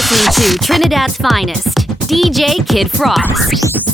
listening to Trinidad's finest, DJ Kid Frost.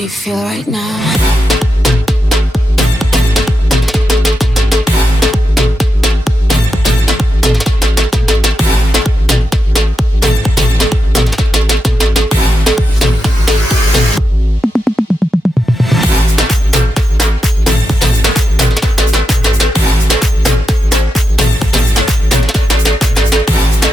Do you feel right now?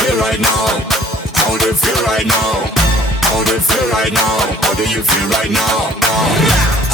feel right now? How do you feel right now? How do you feel right now? How do you feel right now?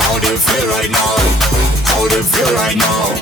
How do you feel right now? How do you feel right now?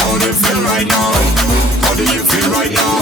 How do you feel right now? How do you feel right now?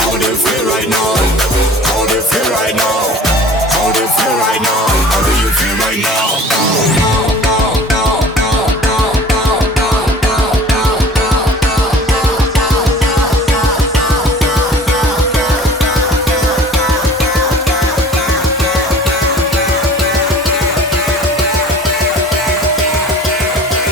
How do you feel right now? How do you feel right now? How do you feel right now? How do you feel right now?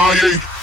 MIA.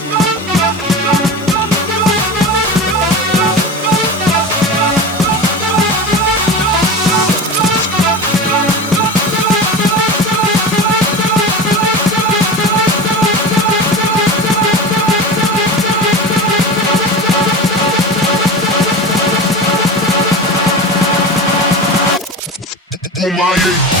on my.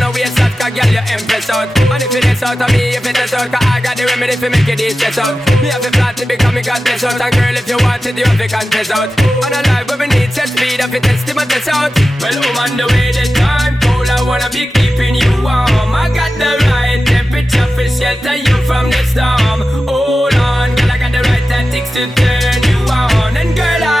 Confess out. On a life where we need set speed, if you test it, test out. Well, I'm on the way, the time cold, I wanna be keeping you warm. I got the right temperature for shelter you from the storm. Hold on, girl, I got the right tactics to turn you on. And girl, I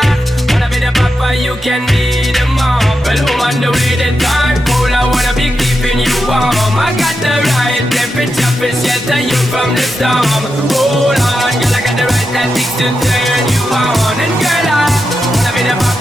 wanna be the papa, you can be the mom. Well, I'm on the way, the time cold, I wanna be keeping you warm. I got the right temperature for shelter you from the storm. Hold on, girl, I got the right tactics to turn you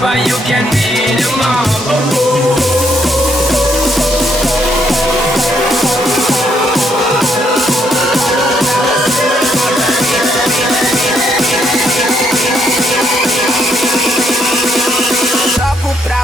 papa, can be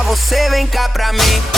você, vem cá pra mim.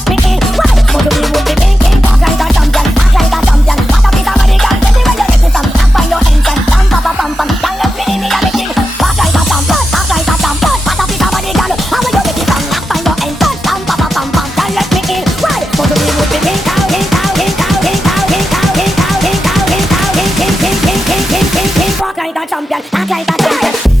champion, act like a champion.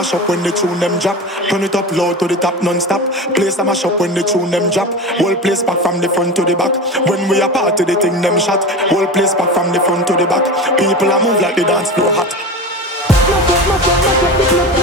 mash up when the tune them drop. Turn it up loud to the top non-stop. Place a mash up when the tune them drop. Whole place back from the front to the back. When we are party, the thing them shot. Whole place back from the front to the back. People are move like the dance floor hot. Mash up, mash up, mash up the place.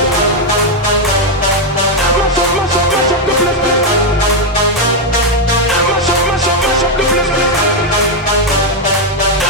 Mash up, mash up, mash up the place. Mash up, mash up, mash up the place.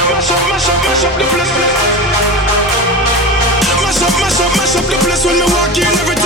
Mash up, mash up, mash up the place. mash up the place when we walk in. Every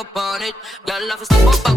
up on it. Girl, love is up on it.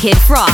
Kid Frost.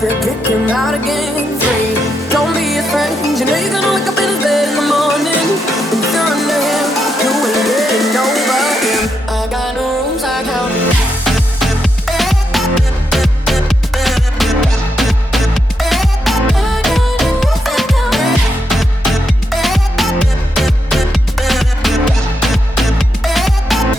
Have to out again.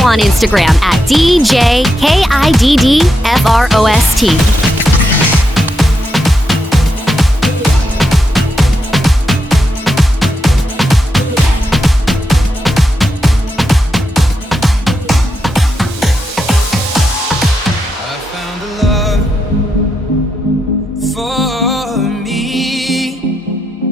On Instagram at DJKIDDFROST.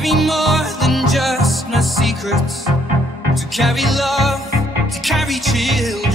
carry more than just my secrets, to carry love, to carry chills.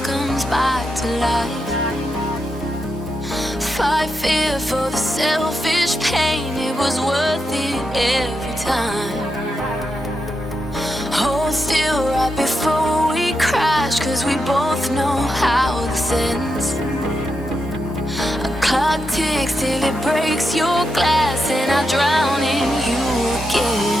kicks till it breaks your glass, and I drown in you again.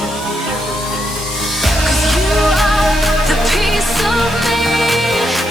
Cause you are the piece of me.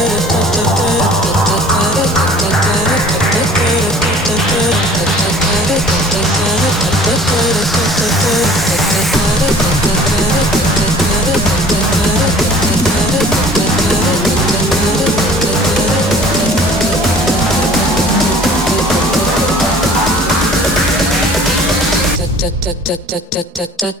da da da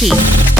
T.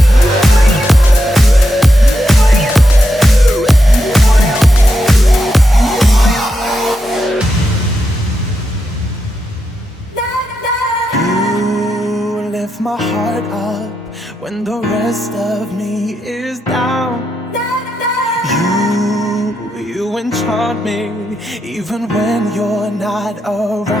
that around.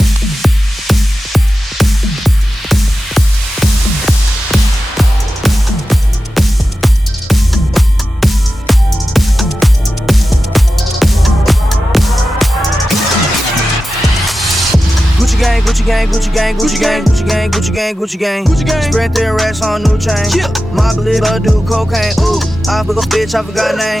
Gucci gang, Gucci gang, Gucci gang, Gucci gang, Gucci gang. Gucci gang. Sprint their racks on new chain. Yeah. My believe I do cocaine. Ooh, I book a bitch, I forgot name.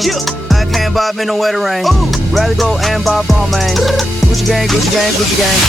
I can't bob in the wetter rain. Rather go and buy ball mains. Gucci gang, Gucci gang, Gucci gang.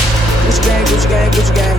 Gucci gang, Gucci gang, Gucci gang.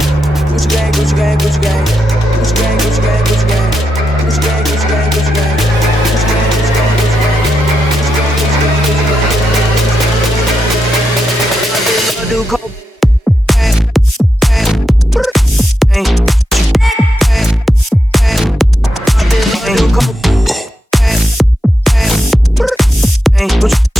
Gucci gang, Gucci gang, Gucci gang. Gucci gang, Gucci gang, Gucci gang. Gucci gang, Gucci gang, Gucci gang.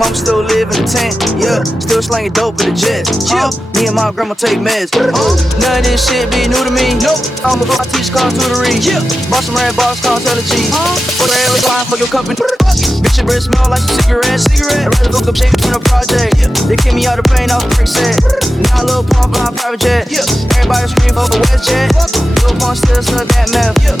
Mom still live in the tent. Yeah, still slanging dope in the jet. Chill. Uh-huh. Me and my grandma take meds. Ooh, none of this shit be new to me. Nope. I'm a I teach call tutoring. Yeah. Boss some red balls, call tell the G. For uh-huh. the hell is fine for your company. Bitch, your breath smell like a cigarette. Cigarette. I'd rather go up shit from the project. They kick me out the plane off the brick set. Now little pump on private jet. Yeah. Everybody scream for the West jet. Little pump still stuck that meth. Yeah.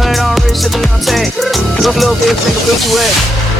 Turn on wrist, sipping on tech. Look little bit, finger feel too wet.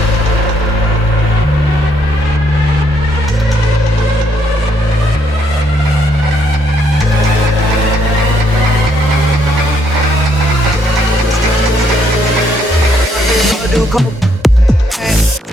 Do coke.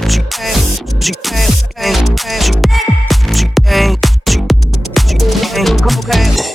She came, she came, came, came, she she came, she she came, do cocaine. She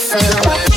feel.